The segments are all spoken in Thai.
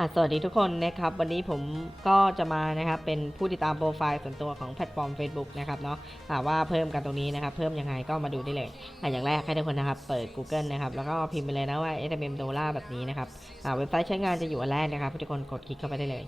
อะสวัสดีทุกคนนะครับวันนี้ผมก็จะมานะครับเป็นผู้ติดตามโปรไฟล์ส่วนตัวของแพลตฟอร์ม Facebook นะครับเนาะอ่าว่าเพิ่มกันตรงนี้นะครับเพิ่มยังไงก็มาดูได้เลยอะอย่างแรกให้ทุกคนนะครับเปิด Google นะครับแล้วก็พิมพ์ไปเลยนะว่า SMM Dollar แบบนี้นะครับอ่าเว็บไซต์ใช้งานจะอยู่อันแรกนะครับทุกคนกดคลิกเข้าไปได้เลย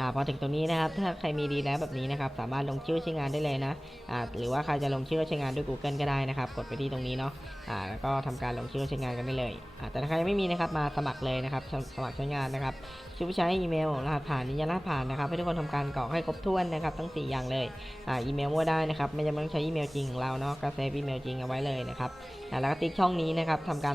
อ่าพอถึงตรงนี้นะครับ ถ้าใครมีดีแล้วแบบนี้นะครับ สามารถลงชื่อใช้งานได้เลยนะอ่าหรือว่าใครจะลงชื่อใช้งานด้วย Google ก็ได้นะครับ กดไปที่ตรงนี้เนาะอ่าแล้วก็ทำการลงชื่อใช้งานกันได้เลยอ่าแต่ถ้าใครยังไม่มีนะครับมาสมัครเลยนะครับ สมัครใช้งานนะครับชื่อผู้ใช้อีเมลรหัสผ่านนิยามรหัสผ่านนะครับให้ทุกคนทำการกรอกให้ครบถ้วนนะครับทั้ง 4 อย่างเลยอ่าอีเมลมั่วได้นะครับไม่จำเป็นต้องใช้อีเมลจริงของเราเนาะก็เซฟอีเมลจริงเอาไว้เลยนะครับอ่าแล้วก็ติ๊กช่องนี้นะครับทำการ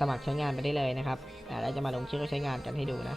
สมัครใช้งานไปได้เลยนะครับอ่าแล้วจะมาลงชื่อใช้งานกันให้ดูนะ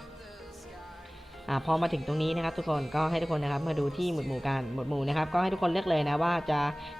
อ่าพอมาถึงตรงนี้นะครับทุกคนก็ให้ทุกคนนะครับมาดูที่หมวดหมู่การหมวดหมู่นะครับก็ให้ทุกคนเลือกเลยนะว่าจะ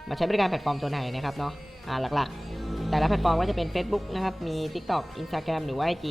มาใช้บริการแพลตฟอร์มตัวไหนนะครับเนาะอ่าหลักๆ แต่ละแพลตฟอร์มก็จะเป็น Facebook นะครับ มี TikTok Instagram หรือว่า IG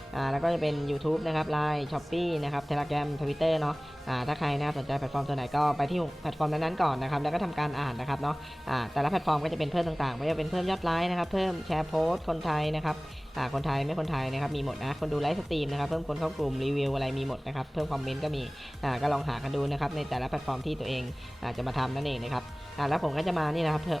อ่าแล้วก็จะเป็น YouTube นะครับ Line Shopee นะครับ Telegram Twitter เนาะอ่าถ้าใครนะสนใจแพลตฟอร์มตัวไหนก็ไปที่แพลตฟอร์มนั้นๆก่อนนะครับ แล้วก็ทำการอ่านนะครับเนาะอ่าแต่ละแพลตฟอร์มก็จะเป็นเพิ่มต่างๆไม่ว่าจะเป็นเพิ่มยอดไลค์นะครับ เพิ่มแชร์โพสต์คนไทยนะครับอ่าคนไทยไม่คนไทยนะครับมีหมดนะคนดูไลฟ์สตรีมนะครับเพิ่มคนเข้ากลุ่มรีวิวอะไรมีหมดนะครับเพิ่มคอมเมนต์ก็มีอ่าก็ลองหากันดูนะครับในแต่ละแพลตฟอร์มที่ตัวเองอาจะมาทำนั่นเองนะครับอ่าแล้วผมก็จะมานี่นะครับเพิ่ม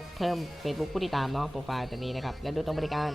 เพิ่ม Facebook ผู้ติดตามเนาะโปรไฟล์ตัวนี้นะครับและดูตรงบริการ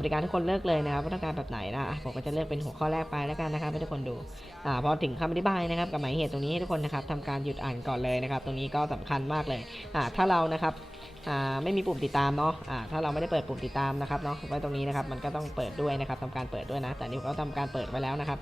บริการทุกคนเลือกเลยนะครับว่าต้องการแบบไหนนะผมก็จะเลือกเป็นหัวข้อแรกไปแล้วกันนะครับให้ทุกคนดูอพอถึงคำอธิบายนะครับกับหมายเหตุตรงนี้ให้ทุกคนนะครับทำการหยุดอ่านก่อนเลยนะครับ ตรงนี้ก็สำคัญมากเลยถ้าเรานะครับไม่มีปุ่มติดตามเนาะถ้าเราไม่ได้เปิดปุ่มติดตามนะครับเนาะไว้ตรงนี้นะครับมันก็ต้องเปิดด้วยนะครับทำการเปิดด้วยนะ แต่นี่ผมก็ทำการเปิดไว้แล้วนะครับ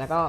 แล้วก็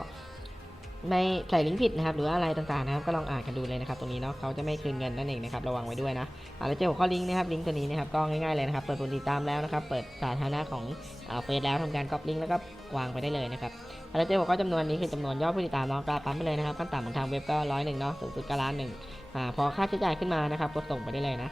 ไม่ใส่ลิงก์ผิดนะครับ หรือว่าอะไรต่างๆนะครับ ก็ลองอ่านกันดูเลยนะครับตรงนี้เนาะเขาจะไม่คืนเงินนั่นเองนะครับ ระวังไว้ด้วยนะอ่าแล้วเจอหัวข้อลิงก์นะครับลิงก์ตัวนี้นะครับก็ง่ายๆเลยนะครับ เปิดปุ่มติดตามแล้วนะครับ เปิดสาธารณะของอ่าเฟซแล้วทำการก๊อปลิงก์แล้วก็วางไปได้เลยนะครับแล้วเจ๊บอกว่าจำนวนนี้คือจำนวนยอดผู้ติดตามเนาะก็ปั๊มไปเลยนะครับขั้นต่ำของทางเว็บก็ร้อยหนึ่งเนาะสูงสุดก็ล้านหนึ่งอ่าพอค่าใช้จ่ายขึ้นมานะครับกดส่งไปได้เลยนะ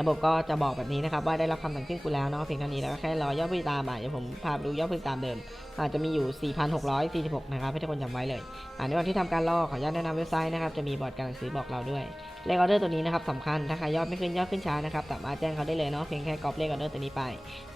ระบบก็จะบอกแบบนี้นะครับว่าได้รับคำสั่งขึ้นกูแล้วเนาะเพียงเท่านี้แล้วก็แค่รอยอดผู้ติดตามอะเดี๋ยวผมพาดูยอดผู้ติดตามเดิมอาจจะมีอยู่ 4,646 นะครับให้ทุกคนจำไว้เลยอ่าในวันที่ทำการลอกขออนุญาตแนะนำเว็บไซต์นะครับจะมีบอร์ดการหนังสือบอกเราด้วยเลขออเดอร์ตัวนี้นะครับสำคัญถ้าใครยอดไม่ขึ้นยอดขึ้นช้านะครับสามารถแจ้งเขาได้เลยเนาะเพียงแค่ก๊อปเลขออเดอร์ตัวนี้ไป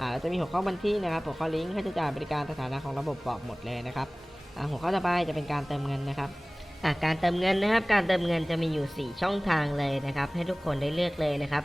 อ่าจะมีหัวข้อบัญชีนะครับหัวข้อลิงก์ค่าใช้จ่ายบริการสถานะของระบบบอกหมดเลยนะครับอ่าหัวข้อต่อไปจะเป็นการเติมเงินนะครับ การเติมเงินนะครับ การเติมเงินจะมีอยู่ 4 ช่องทางเลยนะครับ ให้ทุกคนได้เลือกเลยนะครับ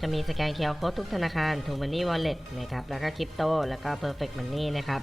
จะมีสแกนเคอร์โค้ดทุกธนาคารทูมันนี่วอลเล็ตนะครับ แล้วก็คริปโต แล้วก็ Perfect Money นะครับ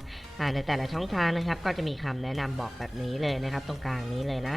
ในแต่ละช่องทางนะครับ ก็จะมีคำแนะนำบอกแบบนี้เลยนะครับ ตรงกลางนี้เลยนะ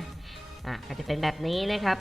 อ่าก็จะเป็นแบบนี้นะครับ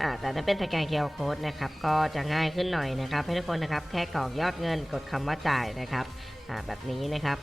อ่าแต่ถ้าเป็นสแกนเคอร์โค้ดนะครับ ก็จะง่ายขึ้นหน่อยนะครับ ให้ทุกคนนะครับ แค่กรอกยอดเงิน กดคำว่าจ่ายนะครับอ่าแบบนี้นะครับ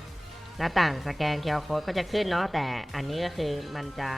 หน้าต่างสแกนเคอร์โค้ดก็จะขึ้นเนาะ แต่อันนี้ก็คือมันจะ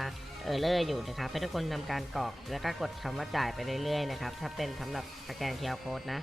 เออร์เลอร์อยู่นะครับให้ทุกคนทำการกรอกแล้วก็กดคำว่าจ่ายไปเรื่อยๆนะครับถ้าเป็นสำหรับสแกนเคอร์โค้ดนะ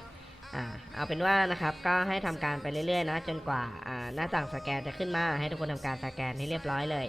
อ่าเอาเป็นว่านะครับก็ให้ทำการไปเรื่อยๆนะจนกว่าอ่าหน้าต่างสแกนจะขึ้นมาให้ทุกคนทำการสแกนให้เรียบร้อยเลย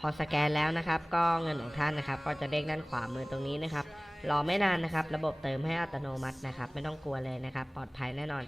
พอสแกนแล้วนะครับก็เงินของท่านนะครับ ก็จะเด้งด้านขวามือตรงนี้นะครับรอไม่นานนะครับ ระบบเติมให้อัตโนมัตินะครับ ไม่ต้องกลัวเลยนะครับ ปลอดภัยแน่นอน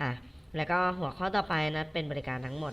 อะแล้วก็หัวข้อต่อไปนะเป็นบริการทั้งหมด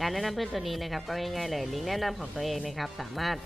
การแนะนำเพื่อนตัวนี้นะครับก็ง่ายๆเลยลิงก์แนะนำของตัวเองนะครับสามารถ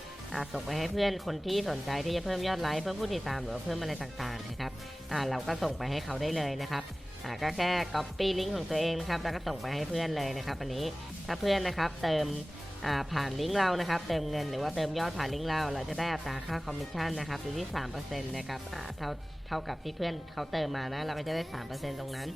ส่งไปให้เพื่อนคนที่สนใจที่จะเพิ่มยอดไลค์เพิ่มผู้ติดตามหรือว่าเพิ่มอะไรต่างๆนะครับเราก็ส่งไปให้เขาได้เลยนะครับก็แค่ copy ลิงก์ของตัวเองนะครับแล้วก็ส่งไปให้เพื่อนเลยนะครับอันนี้ถ้าเพื่อนนะครับเติมผ่านลิงก์เรานะครับเติมเงินหรือว่าเติมยอดผ่านลิงก์เรา เราจะได้อัตราค่าคอมมิชชั่นนะครับอยู่ที่3%นะครับเท่าเท่ากับที่เพื่อนเขาเติมมานะเราก็จะได้ 3%ตรงนั้น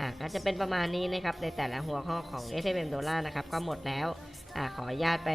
อะก็จะเป็นประมาณนี้นะครับในแต่ละหัวข้อของ s m m ดอลลาร์นะครับก็หมดแล้วอ่าขออนุญาตไป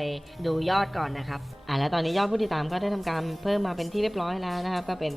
ดูยอดก่อนนะครับอ่าแล้วตอนนี้ยอดผู้ติดตามก็ได้ทำการเพิ่มมาเป็นที่เรียบร้อยแล้วนะครับ ก็เป็น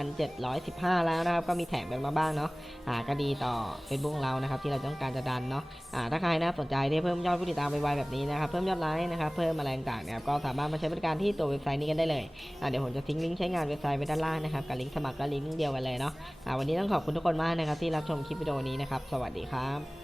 4,715 แล้วนะครับ ก็มีแถมกันมาบ้างเนาะอ่าก็ดีต่อ Facebook ของเรานะครับ ที่เราต้องการจะดันเนาะอ่าถ้าใครนะสนใจที่เพิ่มยอดผู้ติดตามไปไวแบบนี้นะครับ เพิ่มยอดไลค์นะครับ เพิ่มอะไรต่างๆนะครับก็สามารถมาใช้บริการที่ตัวเว็บไซต์นี้กันได้เลยอ่าเดี๋ยวผมจะทิ้งลิงก์ใช้งานเว็บไซต์ไว้ด้านล่างนะครับกับลิงก์สมัครก็ลิงก์เดียวกันเลยเนาะอ่าวันนี้ต้องขอบคุณทุกคนมากนะครับที่รับชมคลิปวิดีโอนี้นะครับ สวัสดีครับ